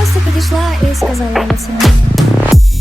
просто підійшла і сказала на це.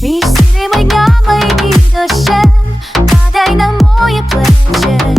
Між сірими днями і дощем Падай на моє плече,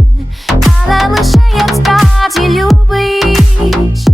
але лише як справді любиш.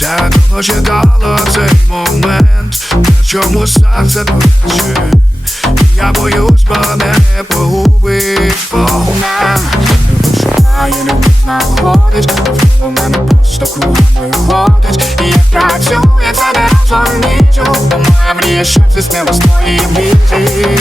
Та довго чекала цей момент, на чому серце плече Я боюсь, мене погубить Знаходить, навколо мене просто кругами ходить І як працює це не розумію Бо моя мрія, щоб здійснилась твої мрії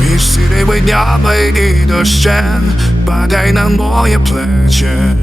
Між сірими днями і дощем Падай на моє плече,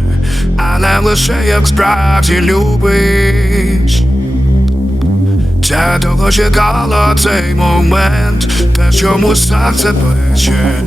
але лише як справді любиш. Та довго чекала цей момент, та чому серце плече?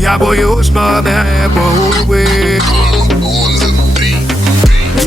Я боюсь, мене погубить.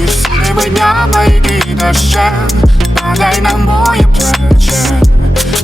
Сірими днями дощем Падай на моє плече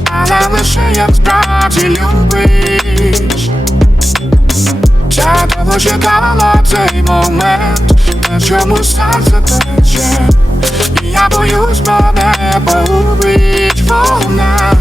але лише як справді любиш Я довго чекала цей момент, на чому серце тече? І я боюсь, мене погубить вона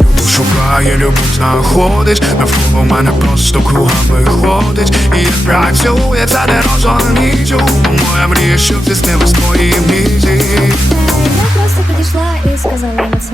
Любов шукає, любов знаходить, навколо мене просто кругами ходить І працює, це не розумію Моя мрія, щоб здійснилась твої мрії. Я просто підійшла і сказала на це.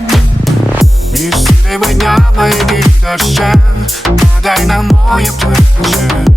Між сірими днями і дощем Падай на моє плече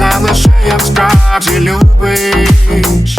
Але лише як справді любиш.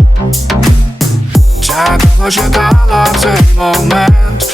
Довго чекала цей момент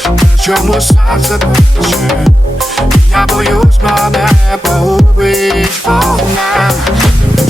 чому серце плече Я боюсь, мене погубить. Вогнем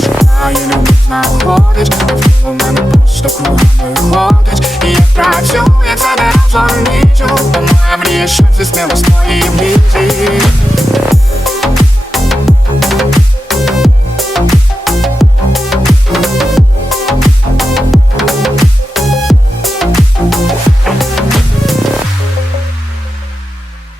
Шукає, любов знаходить. Навколо мене просто кругами ходить. І як працює, це не розумію Бо моя мрія, щоб здійснилась твої мрії